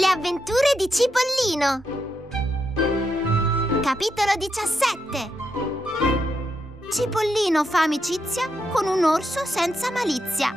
Le avventure di Cipollino Capitolo 17 Cipollino fa amicizia con un orso senza malizia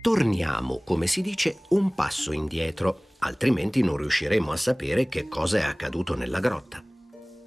Torniamo, come si dice, un passo indietro, altrimenti non riusciremo a sapere che cosa è accaduto nella grotta.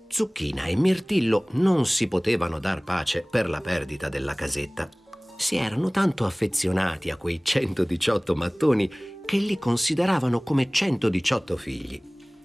Zucchina e Mirtillo non si potevano dar pace per la perdita della casetta. Si erano tanto affezionati a quei 118 mattoni che li consideravano come 118 figli.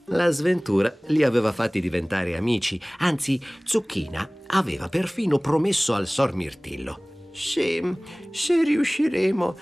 La sventura li aveva fatti diventare amici, anzi Zucchina aveva perfino promesso al Sor Mirtillo. Se, se riusciremo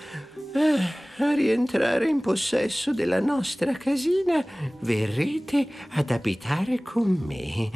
eh, a rientrare in possesso della nostra casina, verrete ad abitare con me.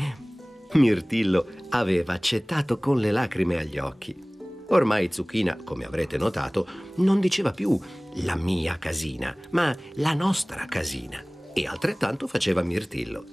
Mirtillo aveva accettato con le lacrime agli occhi. Ormai Zucchina, come avrete notato, non diceva più la mia casina, ma la nostra casina. E altrettanto faceva Mirtillo,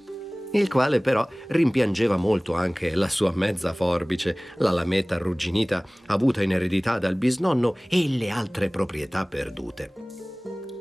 il quale però rimpiangeva molto anche la sua mezza forbice, la lametta arrugginita avuta in eredità dal bisnonno e le altre proprietà perdute.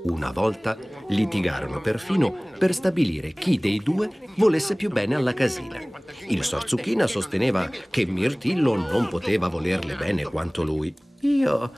Una volta litigarono perfino per stabilire chi dei due volesse più bene alla casina. Il Sorzucchina sosteneva che Mirtillo non poteva volerle bene quanto lui. Io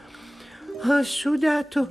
ho sudato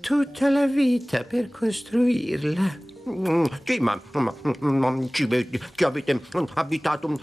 tutta la vita per costruirla. Mm, sì, ma, ma, ma ci che avete abitato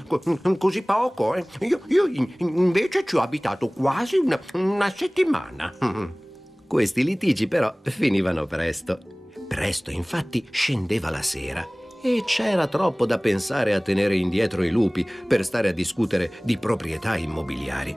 così poco? Eh? Io, io, invece ci ho abitato quasi una, una settimana. Questi litigi però finivano presto. Presto, infatti, scendeva la sera e c'era troppo da pensare a tenere indietro i lupi per stare a discutere di proprietà immobiliari.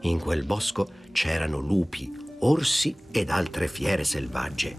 In quel bosco c'erano lupi, orsi ed altre fiere selvagge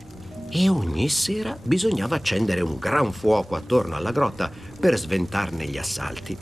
e ogni sera bisognava accendere un gran fuoco attorno alla grotta per sventarne gli assalti.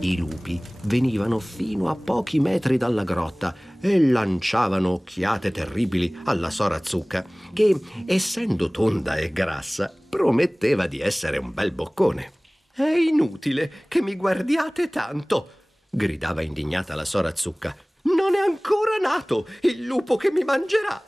I lupi venivano fino a pochi metri dalla grotta e lanciavano occhiate terribili alla sora Zucca, che, essendo tonda e grassa, prometteva di essere un bel boccone. È inutile che mi guardiate tanto, gridava indignata la sora Zucca. Non è ancora nato il lupo che mi mangerà.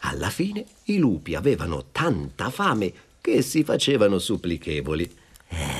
Alla fine i lupi avevano tanta fame che si facevano supplichevoli. Eh,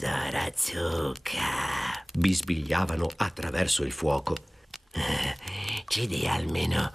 Sora Zucca, bisbigliavano attraverso il fuoco. Eh, ci dia almeno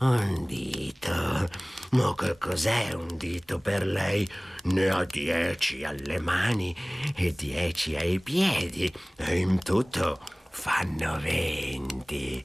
un dito. Ma che cos'è un dito per lei? Ne ha dieci alle mani e dieci ai piedi. E in tutto fanno venti.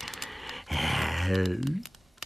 Eh,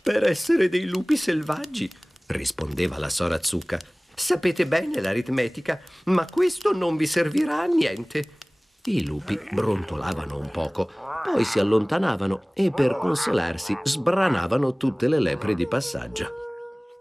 per essere dei lupi selvaggi, rispondeva la sora Zucca. Sapete bene l'aritmetica, ma questo non vi servirà a niente. I lupi brontolavano un poco, poi si allontanavano e per consolarsi sbranavano tutte le lepri di passaggio.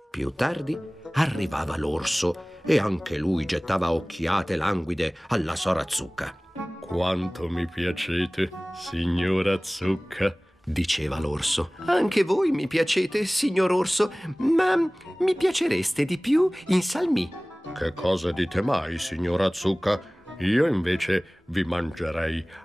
Più tardi arrivava l'orso e anche lui gettava occhiate languide alla sora Zucca. Quanto mi piacete, signora Zucca, diceva l'orso. Anche voi mi piacete, signor orso, ma mi piacereste di più in salmì. Che cosa dite mai, signora Zucca? Io invece vi mangerei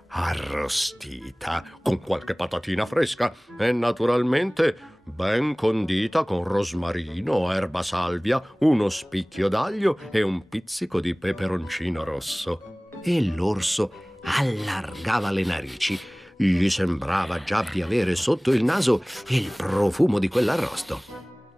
arrostita, con qualche patatina fresca e naturalmente ben condita con rosmarino, erba salvia, uno spicchio d'aglio e un pizzico di peperoncino rosso. E l'orso allargava le narici. Gli sembrava già di avere sotto il naso il profumo di quell'arrosto.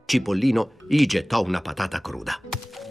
Cipollino gli gettò una patata cruda.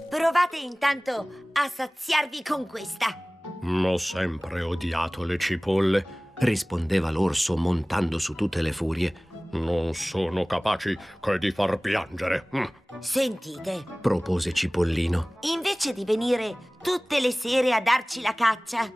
Provate intanto a saziarvi con questa. Ho sempre odiato le cipolle, rispondeva l'orso montando su tutte le furie. Non sono capaci che di far piangere. Mm. Sentite, propose Cipollino. Invece di venire tutte le sere a darci la caccia,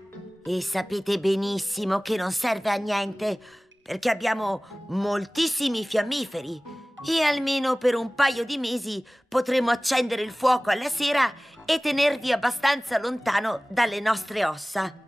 e sapete benissimo che non serve a niente, perché abbiamo moltissimi fiammiferi e almeno per un paio di mesi potremo accendere il fuoco alla sera e tenervi abbastanza lontano dalle nostre ossa.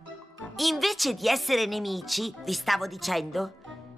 Invece di essere nemici, vi stavo dicendo,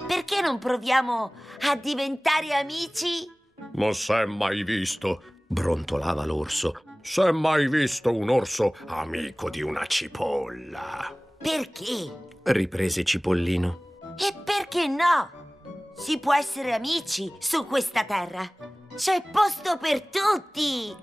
perché non proviamo a diventare amici? Ma s'è mai visto? brontolava l'orso. S'è mai visto un orso amico di una cipolla? Perché? riprese Cipollino. E perché no? Si può essere amici su questa terra. C'è posto per tutti.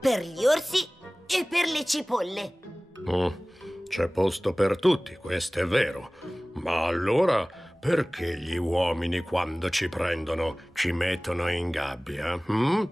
Per gli orsi e per le cipolle. Oh, c'è posto per tutti, questo è vero. Ma allora perché gli uomini quando ci prendono ci mettono in gabbia? hm?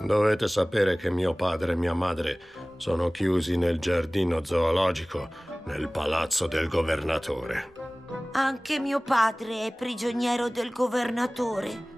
Dovete sapere che mio padre e mia madre sono chiusi nel giardino zoologico nel palazzo del governatore. Anche mio padre è prigioniero del governatore.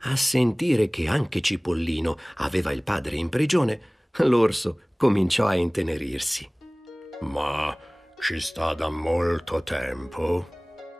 A sentire che anche Cipollino aveva il padre in prigione, l'orso cominciò a intenerirsi. Ma ci sta da molto tempo?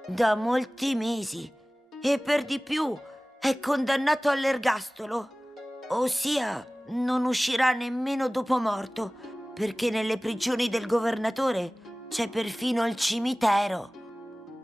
Da molti mesi. E per di più è condannato all'ergastolo. Ossia, non uscirà nemmeno dopo morto, perché nelle prigioni del governatore c'è perfino il cimitero.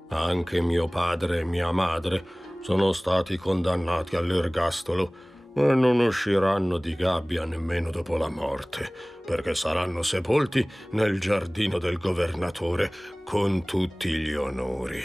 Anche mio padre e mia madre sono stati condannati all'ergastolo e non usciranno di gabbia nemmeno dopo la morte, perché saranno sepolti nel giardino del governatore con tutti gli onori.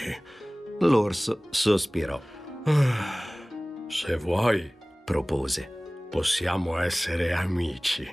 L'orso sospirò. Se vuoi, Propose. possiamo essere amici.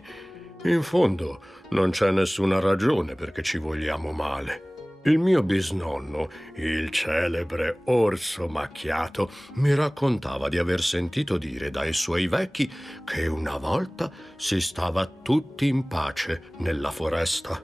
In fondo, non c'è nessuna ragione perché ci vogliamo male. Il mio bisnonno, il celebre orso macchiato, mi raccontava di aver sentito dire dai suoi vecchi che una volta si stava tutti in pace nella foresta.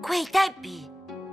Quei tempi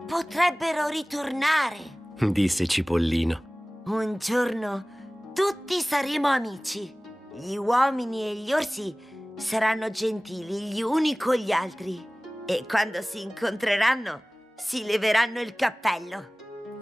potrebbero ritornare. Disse Cipollino. Un giorno tutti saremo amici. Gli uomini e gli orsi saranno gentili gli uni con gli altri. E quando si incontreranno si leveranno il cappello.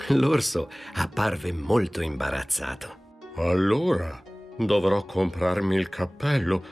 L'orso apparve molto imbarazzato. Allora dovrò comprarmi il cappello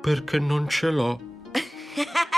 perché non ce l'ho.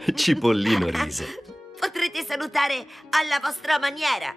Cipollino rise. Potrete salutare alla vostra maniera,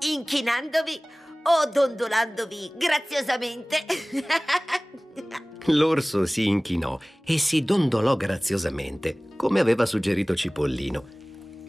inchinandovi o dondolandovi graziosamente. L'orso si inchinò e si dondolò graziosamente, come aveva suggerito Cipollino.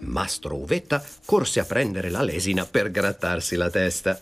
Mastro Uvetta corse a prendere la lesina per grattarsi la testa.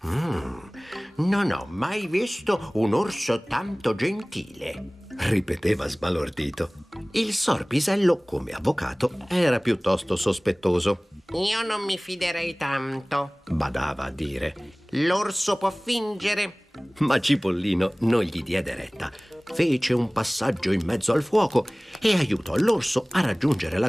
Non ho mai visto un orso tanto gentile. Ripeteva sbalordito. Il sorpisello, come avvocato, era piuttosto sospettoso. Io non mi fiderei tanto. Badava a dire. L'orso può fingere. Ma Cipollino non gli diede retta. Fece un passaggio in mezzo al fuoco e aiutò l'orso a raggiungere la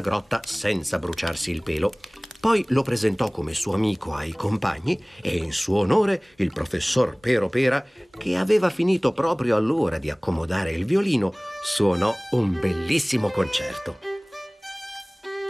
grotta senza bruciarsi il pelo. Poi lo presentò come suo amico ai compagni e in suo onore il professor Pero Pera, che aveva finito proprio all'ora di accomodare il violino, suonò un bellissimo concerto.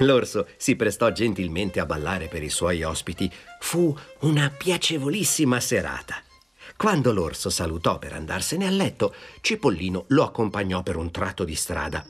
L'orso si prestò gentilmente a ballare per i suoi ospiti. Fu una piacevolissima serata. Quando l'orso salutò per andarsene a letto, Cipollino lo accompagnò per un tratto di strada.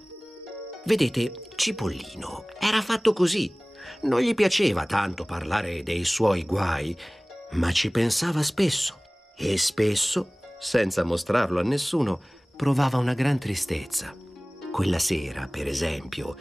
Vedete, Cipollino era fatto così. Non gli piaceva tanto parlare dei suoi guai, ma ci pensava spesso. E spesso, senza mostrarlo a nessuno, provava una gran tristezza. Quella sera, per esempio,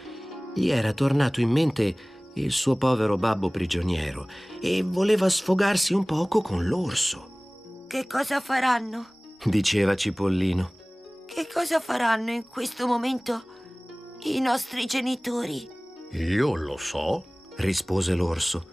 gli era tornato in mente il suo povero babbo prigioniero e voleva sfogarsi un poco con l'orso. Che cosa faranno? Diceva Cipollino. Che cosa faranno in questo momento i nostri genitori? Io lo so, rispose l'orso.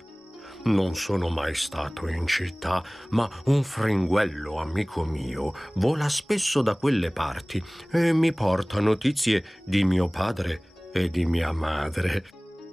Non sono mai stato in città, ma un fringuello amico mio vola spesso da quelle parti e mi porta notizie di mio padre e di mia madre.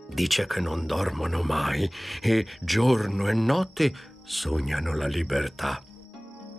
Dice che non dormono mai e giorno e notte sognano la libertà.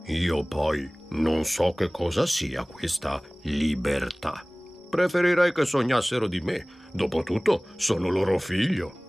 Io poi non so che cosa sia questa libertà. Preferirei che sognassero di me. Dopotutto sono loro figlio.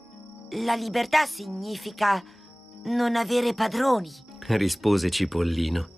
La libertà significa non avere padroni. rispose Cipollino.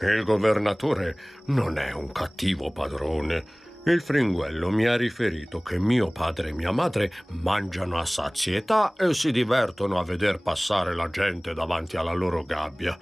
Il governatore non è un cattivo padrone. Il fringuello mi ha riferito che mio padre e mia madre mangiano a sazietà e si divertono a veder passare la gente davanti alla loro gabbia.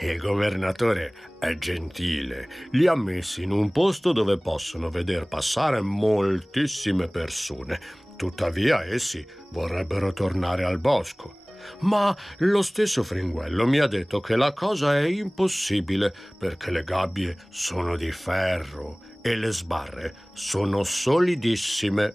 Il governatore è gentile, li ha messi in un posto dove possono veder passare moltissime persone. Tuttavia essi vorrebbero tornare al bosco. Ma lo stesso Fringuello mi ha detto che la cosa è impossibile perché le gabbie sono di ferro e le sbarre sono solidissime.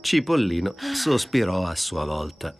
Cipollino sospirò a sua volta.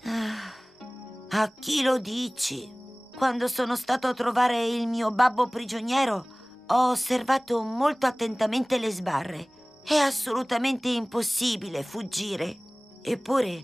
A chi lo dici? Quando sono stato a trovare il mio babbo prigioniero, ho osservato molto attentamente le sbarre. È assolutamente impossibile fuggire. Eppure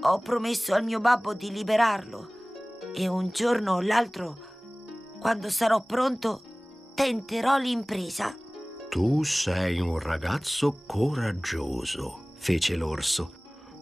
ho promesso al mio babbo di liberarlo. E un giorno o l'altro, quando sarò pronto, tenterò l'impresa. Tu sei un ragazzo coraggioso, fece l'orso.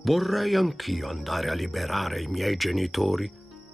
Vorrei anch'io andare a liberare i miei genitori,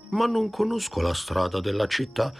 ma non conosco la strada della città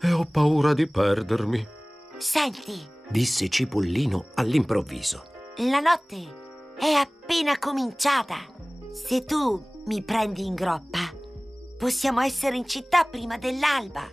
e ho paura di perdermi. Senti, disse Cipollino all'improvviso. La notte è appena cominciata. Se tu mi prendi in groppa, possiamo essere in città prima dell'alba.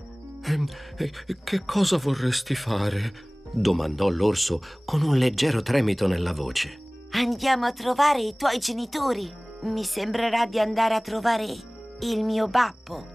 E, e che cosa vorresti fare? Domandò l'orso con un leggero tremito nella voce. Andiamo a trovare i tuoi genitori. Mi sembrerà di andare a trovare il mio babbo.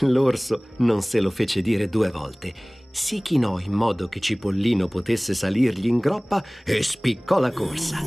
L'orso non se lo fece dire due volte. Si chinò in modo che Cipollino potesse salirgli in groppa e spiccò la corsa.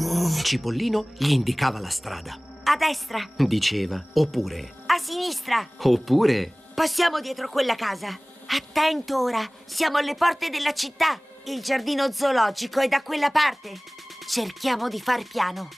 Cipollino gli indicava la strada. A destra, diceva, oppure a sinistra, oppure passiamo dietro quella casa. Attento ora, siamo alle porte della città. Il giardino zoologico è da quella parte. Cerchiamo di far piano.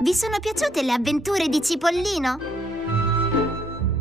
Vi sono piaciute le avventure di Cipollino?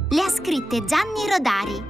Le ha scritte Gianni Rodari.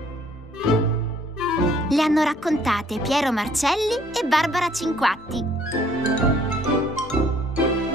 Le hanno raccontate Piero Marcelli e Barbara Cinquatti.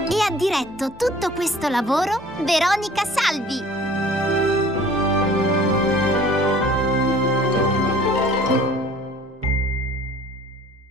E ha diretto tutto questo lavoro Veronica Salvi.